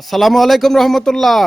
আসসালামু আলাইকুম রহমতুল্লাহ।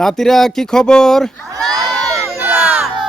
নাতিরা কি খবর?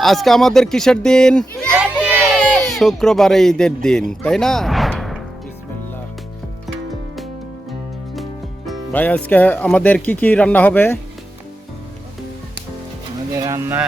আজকে আমাদের কিসের দিন? শুক্রবারে ঈদের দিন তাই না? ভাই আজকে আমাদের কি কি রান্না হবে? আমাদের রান্না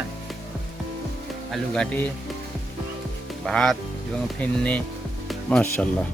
আলু ঘাটি ভাত এবং ফিন্নি। মাশাল্লাহ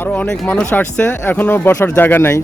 আরও অনেক মানুষ আসছে এখনও বসার জায়গা নাই।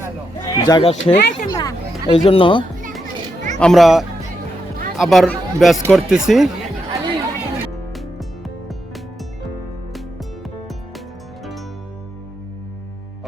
জায়গা শেষ। এই জন্য আমরা আবার ব্যাস করতেছি।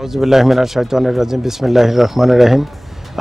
আউজুবিল্লাহমিনা শৈতানের রাজিম বিসমিল্লাহ রহমান রহিম।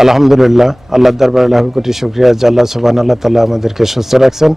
আলহামদুলিল্লাহ আল্লাহ দরবার লাখ কোটি শুক্রিয়া। জাল্লাহ সুবান আল্লাহ তালা আমাদেরকে সুস্থ রাখছেন।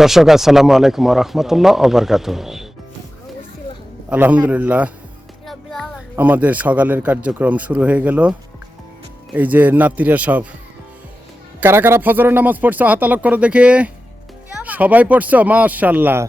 দর্শক আসসালামু আলাইকুম রহমতুল্লাহ আলহামদুলিল্লাহ। আমাদের সকালের কার্যক্রম শুরু হয়ে গেল। এই যে নাতিরা সব, কারা কারা ফজরের নামাজ পড়ছো? হাতালক করো দেখে। সবাই পড়ছো? মাশাল্লাহ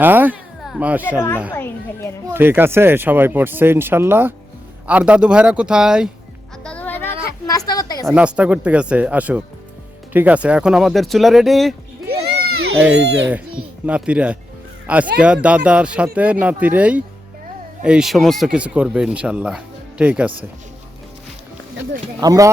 হ্যাঁ? মাশাল্লাহ ঠিক আছে, সবাই পড়ছে ইনশাল্লাহ আর দাদু ভাইরা কোথায়? নাস্তা করতে গেছে আসুক ঠিক আছে, এখন আমাদের চুলা রেডি এই যে নাতিরা। আজকে দাদার সাথে নাতিরেই এই সমস্ত কিছু করবে ইনশাল্লাহ। ঠিক আছে। আমরা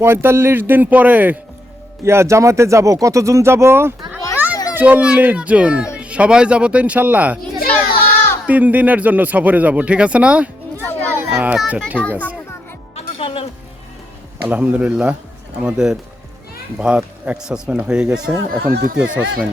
পঁয়তাল্লিশ দিন পরে ইয়া জামাতে যাব। কতজন যাব? চল্লিশ জন। সবাই যাব তো ইনশাল্লাহ? তিন দিনের জন্য সফরে যাব। ঠিক আছে না? আচ্ছা ঠিক আছে। আলহামদুলিল্লাহ, আমাদের ভাত এক সসপ্যান হয়ে গেছে। এখন দ্বিতীয় সসপ্যান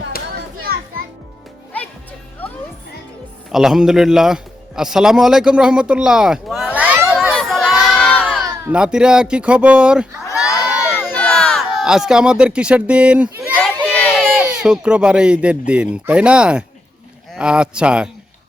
আলহামদুলিল্লাহ। আসসালামু আলাইকুম রহমতুল্লাহ। নাতিরা, কি খবর? আজকে আমাদের কিসের দিন? শুক্রবারে ঈদের দিন, তাই না? আচ্ছা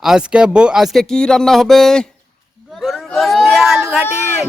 আজকে আজকে কি রান্না হবে?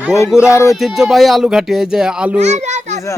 বগুড়ার ঐতিহ্যবাহী আলু ঘাটি, এই যে আলু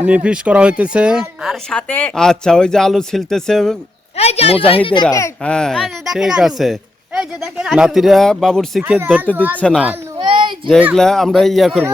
নিফিস করা হইতেছে। আচ্ছা ওই যে আলু ছিলতেছে মুজাহিদেরা। হ্যাঁ ঠিক আছে। নাতিরা বাবুর শিখে ধরতে দিচ্ছে না। যে এগুলা আমরা ইয়া করব।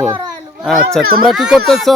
আচ্ছা তোমরা কি করতেছো?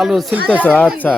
আলু। ছিলতেছো আচ্ছা।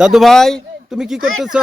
দাদু ভাই তুমি কি করতেছো?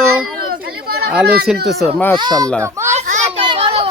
আলু ছিলতেছো মাশাল্লাহ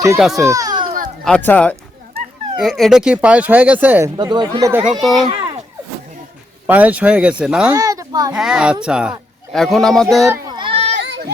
ঠিক আছে। আচ্ছা এটা কি পায়েস হয়ে গেছে? দাদু ভাই খুলে দেখো তো। পায়েস হয়ে গেছে না? আচ্ছা এখন আমাদের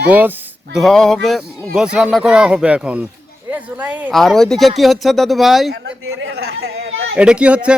গোস ধোয়া হবে গোস রান্না করা হবে এখন। আর ওইদিকে কি হচ্ছে দাদু ভাই? এটা কি হচ্ছে?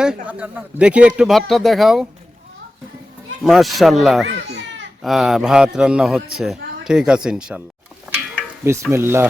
দেখি একটু ভাতটা দেখাও। মার্শাল্লাহ হ্যাঁ ভাত রান্না হচ্ছে। ঠিক আছে ইনশাল্লাহ বিসমিল্লাহ।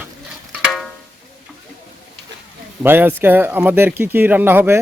ভাই আজকে আমাদের কি কি রান্না হবে?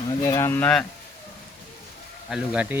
আমাদের রান্না আলু ঘাটি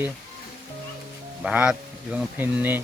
ভাত এবং ফিন্নি।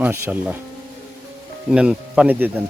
মার্শাল্লাহ নেন পানি দিয়ে দেন।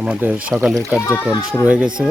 আমাদের সকালের কার্যক্রম শুরু হয়ে গেছে।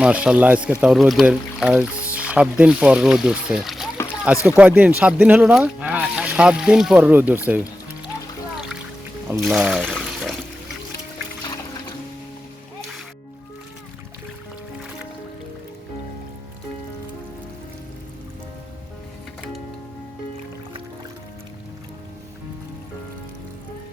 মার্শাল্লাহ আজকে তাও রোদের আজ সাত দিন পর রোদ উঠছে। আজকে কয়দিন সাত দিন হলো না? সাত দিন পর রোদ উঠছে। আল্লাহ।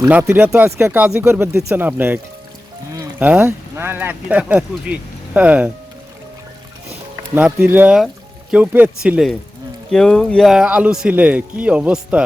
নাতিরা তো আজকে কাজই করবে দিচ্ছে না আপনাকে। হ্যাঁ? হ্যাঁ। নাতিরা কেউ পেট ছিলে কেউ ইয়া আলু ছিলে কি অবস্থা?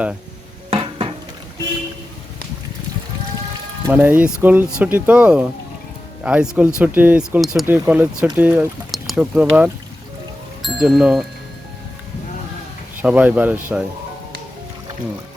মানে স্কুল ছুটি তো হাই স্কুল ছুটি স্কুল ছুটি কলেজ ছুটি শুক্রবার জন্য সবাই বারেসায়। হুম।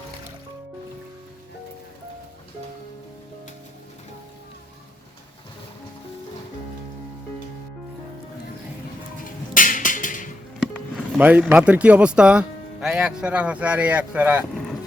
ভাই ভাতের কি অবস্থা?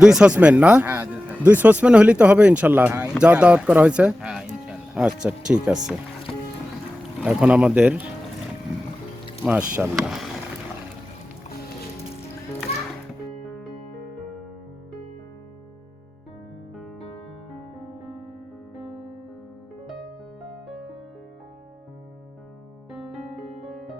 দুই সসম্যান না? হ্যাঁ দুই সসম্যান। হলেই তো হবে ইনশাল্লাহ। হ্যাঁ, যা দাওয়াত করা হয়েছে? হ্যাঁ আচ্ছা ঠিক আছে। এখন আমাদের মাশাল্লাহ।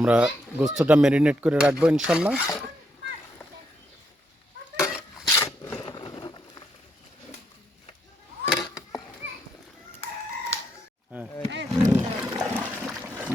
আমরা গোস্তটা ম্যারিনেট করে রাখব ইনশাল্লাহ।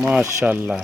মাশাল্লাহ।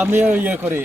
আমিও ইয়ে করি।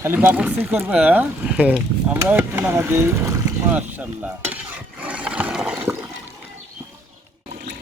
খালি বাবুর্চি করবে হ্যাঁ? আমরাও একটু নামা দিই। মাশাল্লাহ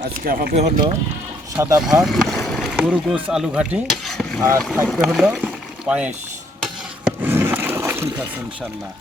আজকে হবে হলো সাদা ভাত গরু গোস আলু ঘাটি আর থাকবে হলো পায়েস। ঠিক আছে ইনশাল্লাহ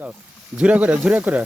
দাও ঝুরা করে ঝুরা করে।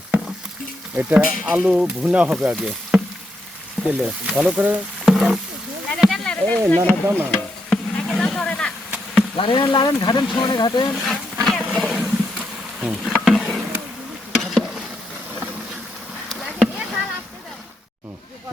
এটা আলু ভুনা হবে আগে। তেলে। ভালো করে? এ না না দাও না। লারেন লারেন ঘাটেন সমানে ঘাটেন।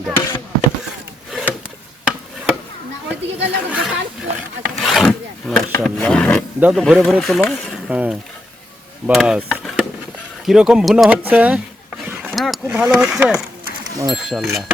দাও। মাশাআল্লাহ। দাও তো ভরে ভরে তোলো। হ্যাঁ। বাস। কীরকম ভুনা হচ্ছে? হ্যাঁ খুব ভালো হচ্ছে। মাশাআল্লাহ।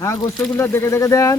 হ্যাঁ গোস্তগুলো দেখে দেখে দেন।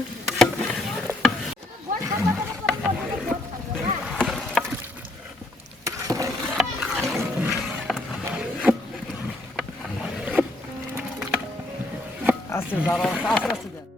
আস্তে আস্তে আস্তে দেন।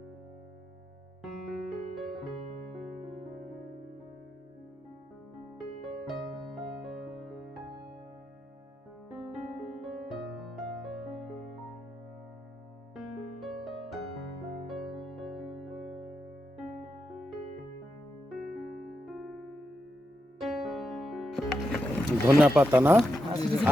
ধনিয়া পাতা না?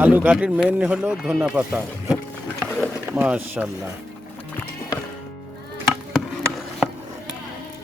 আলু ঘাটির মেন হলো ধনিয়া পাতা মাশাআল্লাহ।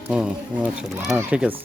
হুম, মাশাআল্লাহ। হ্যাঁ ঠিক আছে।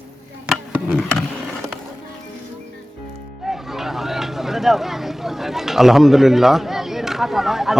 আলহামদুলিল্লাহ।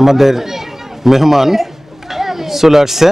আমাদের মেহমান চলে আসছে।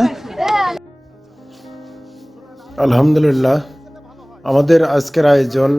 আলহামদুলিল্লাহ। আমাদের আজকের আয়োজন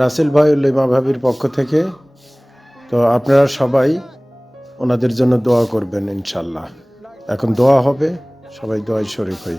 রাসেল ভাই ও লিমা ভাবির পক্ষ থেকে। তো আপনারা সবাই ওনাদের জন্য দোয়া করবেন ইনশাল্লাহ। এখন দোয়া হবে, সবাই দোয়ায় শরীক হই।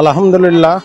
আলহামদুলিল্লাহ।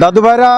দাদু ভাইরা,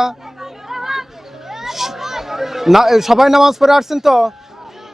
না সবাই নামাজ পড়ে আসছেন তো?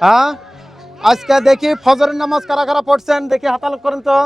হ্যাঁ? আজকে দেখি ফজরের নামাজ কারা কারা পড়ছেন? দেখি হাতাল করেন তো।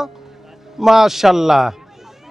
মাশাল্লাহ।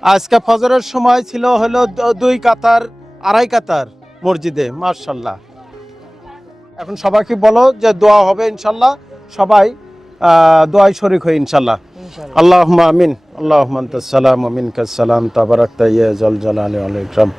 আজকে ফজরের সময় ছিল হলো দুই কাতার আড়াই কাতার মসজিদে মাশাল্লাহ এখন সবাইকে বলো যে দোয়া হবে ইনশাল্লাহ সবাই দোয়াই শরিক হই ইনশাল্লাহ আল্লাহ আমিন। আল্লাহ সালাম আমিন কাসালাম তাবারাকতা ইয়া জল জালালি ওয়াল ইকরাম।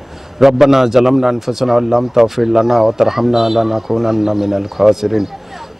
রব্বানা জালামনা আনফুসানা আল্লাম তাগফির লানা ওয়া তারহামনা লানাকুনান্না মিনাল খাসিরিন।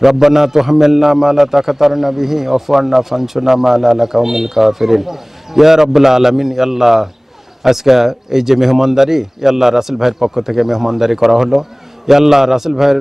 রব্বানা তুহাম্মিলনা মা লা তাকাতার বিহি ওয়াফু আন্না ফানসুনা মা লা লাকাউমিল কাফিরিন। ইয়া রাব্বুল আলামিন আল্লাহ আজকে এই যে মেহমানদারি আল্লাহ রাসেল ভাইয়ের পক্ষ থেকে মেহমানদারি করা হলো। আল্লাহ রাসেল ভাইয়ের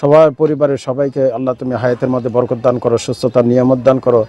সবাই, পরিবারের সবাইকে আল্লাহ তুমি হায়াতের মধ্যে বরকত দান করো সুস্থতার নিয়ামত দান করো,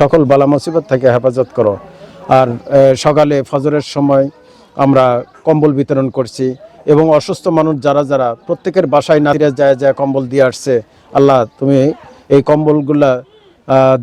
সকল বালা মুসিবত থেকে হেফাজত করো। আর সকালে ফজরের সময় আমরা কম্বল বিতরণ করছি এবং অসুস্থ মানুষ যারা যারা প্রত্যেকের বাসায় নাতিরা যায় যায় কম্বল দিয়ে আসছে, আল্লাহ তুমি এই কম্বলগুলা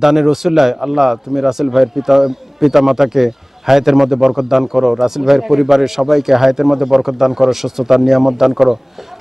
দানের রসুল্লায় আল্লাহ তুমি রাসেল ভাইয়ের পিতা পিতা মাতাকে হায়াতের মধ্যে বরকত দান করো, রাসেল ভাইয়ের পরিবারের সবাইকে হায়াতের মধ্যে বরকত দান করো, সুস্থতার নিয়ামত দান করো,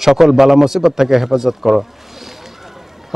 সকল বালা মুসিবত থেকে হেফাজত করো।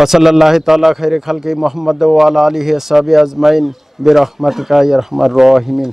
ওসল্লাহ তালা খাইরে খালকি মোহাম্মদ ওয়াল আলিহি সাবি আজমাইন, বিরহমাতিকা রহমান রহিমিন।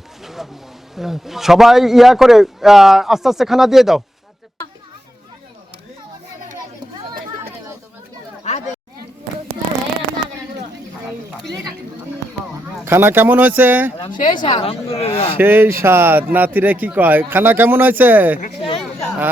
সবাই ইয়া করে আস্তে আস্তে খানা দিয়ে দাও। খানা কেমন হয়েছে সেই স্বাদ নাতিরে কি কয় খানা কেমন হয়েছে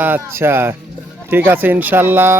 আচ্ছা ঠিক আছে ইনশাল্লাহ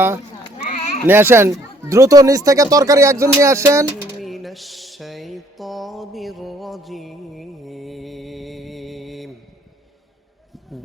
নিয়ে আসেন দ্রুত নিচ থেকে তরকারি একজন নিয়ে আসেন من الشيطان الرجيم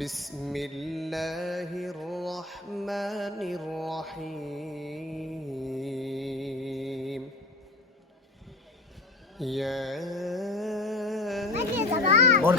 بسم الله الرحمن الرحيم يا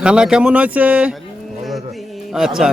খানা কেমন হয়েছে? আচ্ছা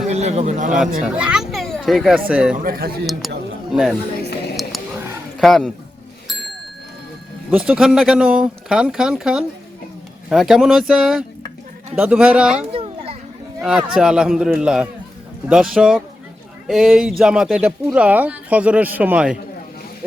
আচ্ছা। ঠিক আছে। নেন। খান। গুস্তু খান না কেন? খান খান খান। হ্যাঁ কেমন হয়েছে? দাদু ভাইরা? আচ্ছা আলহামদুলিল্লাহ। দর্শক, এই জামাত এটা পুরা ফজরের সময়।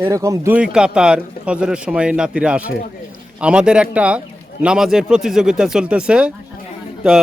এরকম দুই কাতার ফজরের সময় নাতিরা আসে। আমাদের একটা নামাজের প্রতিযোগিতা চলতেছে। তো,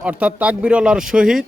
অর্থাৎ তাকবিরলার সহিত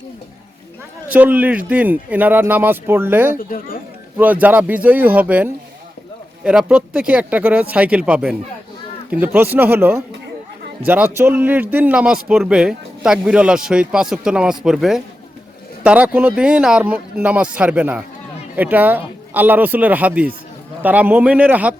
চল্লিশ দিন এনারা নামাজ পড়লে যারা বিজয়ী হবেন, এরা প্রত্যেকে একটা করে সাইকেল পাবেন। কিন্তু প্রশ্ন হলো, যারা চল্লিশ দিন নামাজ পড়বে তাকবিরলার সহিত পাঁচক্ত নামাজ পড়বে, তারা কোনো দিন আর নামাজ ছাড়বে না। এটা আল্লাহ রসুলের হাদিস। তারা মমিনের হাত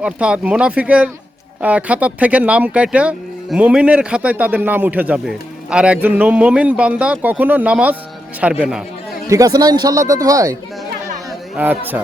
অর্থাৎ মোনাফিকের খাতার থেকে নাম কাটে মমিনের খাতায় তাদের নাম উঠে যাবে আর একজন ন- মমিন বান্দা কখনো নামাজ ছাড়বে না ঠিক আছে না ইনশাল্লাহ দাদু ভাই আচ্ছা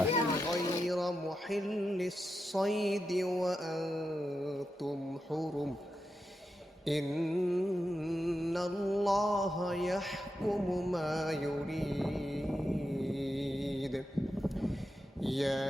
غير محل الصيد وأنتم حرم إن الله يحكم ما يريد يا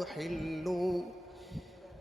تحلوا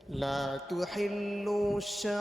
لا تحلوا شعائر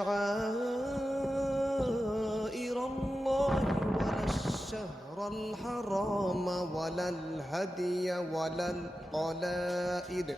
الله ولا الشهر الحرام ولا الهدي ولا القلائد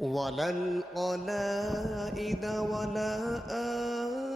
ولا القلائد ولا آمين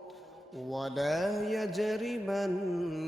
ولا يجرمنكم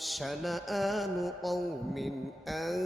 شنآن قوم أن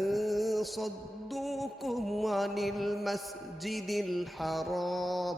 صدوكم عن المسجد الحرام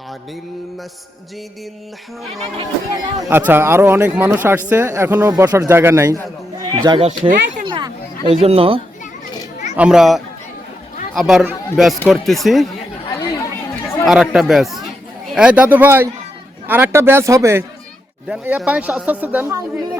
عن المسجد الحرام আচ্ছা আরো অনেক মানুষ আসছে এখনো বসার জায়গা নাই জায়গা শেষ এই জন্য আমরা আবার ব্যাস করতেছি আর একটা ব্যাস এই দাদু ভাই আর একটা ব্যাস হবে দেন এ পানি আস্তে আস্তে দেন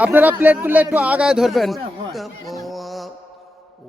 আপনারা প্লেটগুলো একটু আগায় ধরবেন التقوى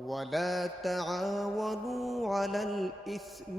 ولا تعاونوا على الإثم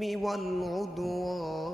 والعدوان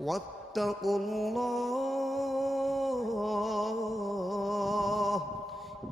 واتقوا الله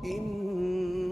إن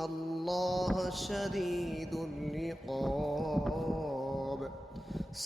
الله شديد العقاب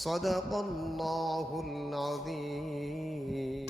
صدق الله العظيم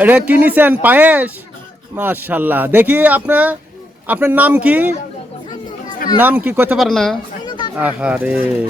এটা কি নিছেন পায়েস মাশাল্লাহ দেখি আপনার আপনার নাম কি নাম কি করতে পারে না আহারে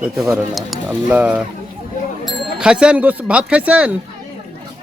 করতে পারে না আল্লাহ খাইছেন গোস- ভাত খাইছেন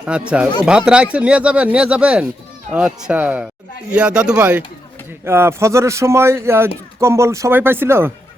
আচ্ছা ও ভাত রাখছেন নিয়ে যাবেন নিয়ে যাবেন আচ্ছা ইয়া দাদু ভাই আহ, ফজরের সময় আহ, কম্বল সবাই পাইছিল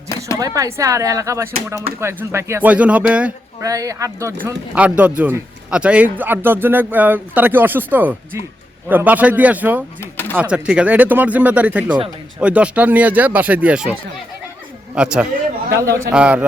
জি সবাই পাইছে আর এলাকাবাসী মোটামুটি কয়েকজন বাকি আছে। কয়জন হবে? প্রায় আট দশ জন। আট দশ জন। আচ্ছা এই আট দশ জনে তারা কি অসুস্থ? জি তো বাসায় দিয়ে আসো। আচ্ছা ঠিক আছে। এটা তোমার জিম্মেদারি থাকল। ওই দশটা নিয়ে যে বাসায় দিয়ে আসো। আচ্ছা। আর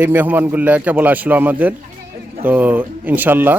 এই মেহমানগুলো কেবল আসলো আমাদের। তো ইনশাল্লাহ।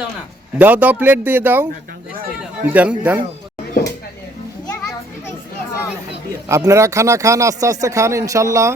দাও দাও দাও প্লেট দিয়ে দাও। দেন দেন। আপনারা খানা খান আস্তে আস্তে খান ইনশাল্লাহ।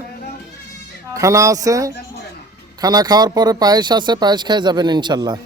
খানা আছে। খানা খাওয়ার পরে পায়েস আছে পায়েস খেয়ে যাবেন ইনশাল্লাহ।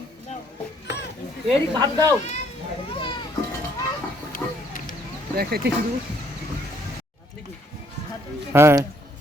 হ্যাঁ।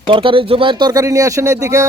তরকারি জুবাইয়ের তরকারি নিয়ে আসেন এদিকে।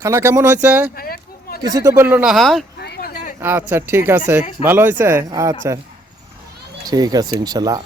খানা কেমন হয়েছে? কিছু তো বলল না হ্যাঁ? আচ্ছা ঠিক আছে। ভালো হয়েছে? আচ্ছা। ঠিক আছে, ইনশাল্লাহ।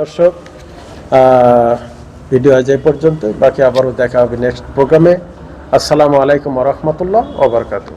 দর্শক ভিডিও আজ এই পর্যন্ত বাকি আবারও দেখা হবে নেক্সট প্রোগ্রামে আসসালামু আলাইকুম রহমতুল্লাহ ওবরকাতুহ